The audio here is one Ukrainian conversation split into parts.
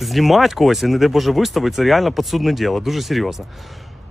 Знімати когось і не дай Боже виставити, це реально підсудне діло, дуже серйозно.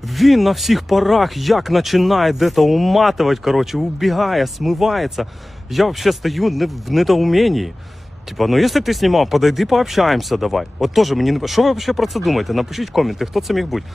Він на всіх парах як починає де-то уматувати, коротше, убігає, смивається. Я взагалі стою не в недоумении. Типа, ну якщо ти знімав, подойди, пообщаємося, давай. От теж мені не що ви взагалі про це думаєте? Напишіть коменти, хто це міг бути.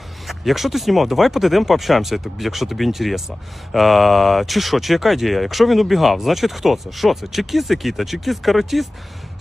Якщо ти знімав, давай подійдемо, пообщаємося, якщо тобі інтересно. Е, чи що, чи яка ідея? Якщо він убігав, значить хто це? Що це? Чекіст який-то, чекіст, каратіст?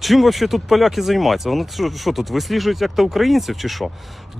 Чим взагалі тут поляки займаються? Вони що, що тут висліджують як то українців чи що?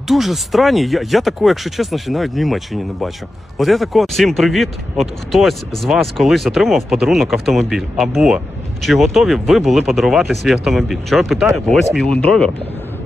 Дуже странні. Я, я такого, якщо чесно, ще навіть в Німеччині не бачу. От я такого. Всім привіт! От хтось з вас колись отримав подарунок автомобіль. Або чи готові ви були подарувати свій автомобіль? Чого я питаю? Бо ось мій Rover.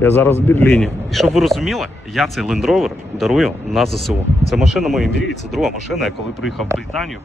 Я зараз в Берліні. І щоб ви розуміли, я цей Land Rover дарую на ЗСУ. Це машина моєї мрії, це друга машина. Я коли приїхав в Британію,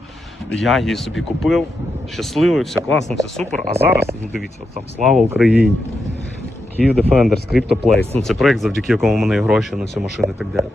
я її собі купив. Щасливий, все класно, все супер. А зараз, ну дивіться, там слава Україні. Kyiv Defender, Crypto Place. Ну, це проект, завдяки якому в мене гроші на цю машину і так далі.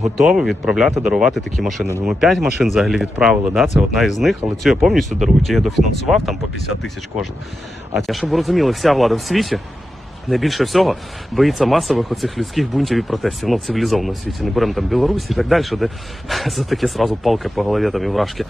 Готові відправляти, дарувати такі машини. Ну, ми 5 машин взагалі відправили, да? це одна із них, але цю я повністю дарую. Ті я дофінансував там по 50 тисяч кожен. А щоб ви розуміли, вся влада в світі найбільше всього боїться масових оцих людських бунтів і протестів. Ну, в цивілізованому світі. Не беремо там Білорусь і так далі, де за таке сразу палки по голові там і вражки.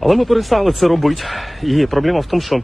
Але ми перестали це робити. І проблема в тому, що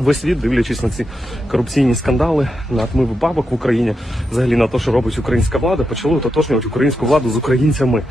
весь світ, дивлячись на ці корупційні скандали, на отмиви бабок в Україні, взагалі на те, що робить українська влада, почали ототожнювати українську владу з українцями.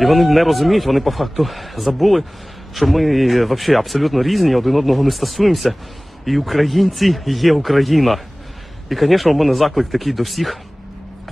І вони не розуміють, вони по факту забули, що ми взагалі абсолютно різні, один одного не стосуємося. І українці є Україна. І, звісно, у мене заклик такий до всіх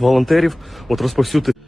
волонтерів, от розповсюдити.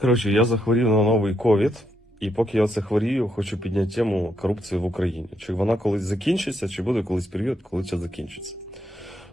Коротше, я захворів на новий ковід. І поки я це хворію, хочу підняти тему корупції в Україні. Чи вона колись закінчиться, чи буде колись період, коли це закінчиться.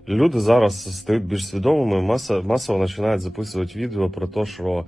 Люди зараз стають більш свідомими, маса, масово починають записувати відео про те, що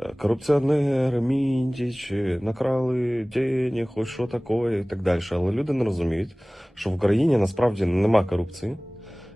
е, корупціонери, мінді, чи накрали денег, хоч що таке, і так далі. Але люди не розуміють, що в Україні насправді нема корупції.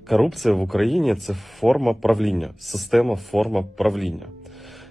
Корупція в Україні це форма правління, система форма правління.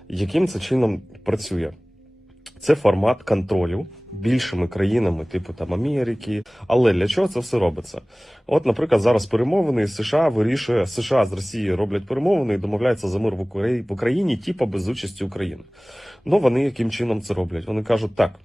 Яким це чином працює? Це формат контролю більшими країнами, типу там Америки. Але для чого це все робиться? От, наприклад, зараз перемовини з США вирішує США з Росією роблять перемовини і домовляються за мир в Україні в Україні, типу без участі України. Ну вони яким чином це роблять? Вони кажуть так.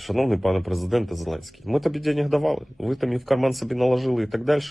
Шановний пане президенте Зеленський, ми тобі денег давали, ви там і в карман собі наложили і так далі.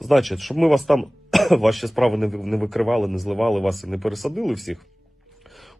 Значить, щоб ми вас там ваші справи не, не викривали, не зливали вас і не пересадили всіх.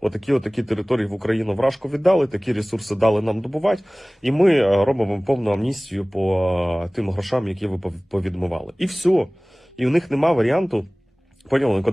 Отакі отакі території в Україну вражку віддали, такі ресурси дали нам добувати, і ми е, робимо повну амністію по е, тим грошам, які ви пов- повідмивали. І все. І у них нема варіанту. Поняли, коли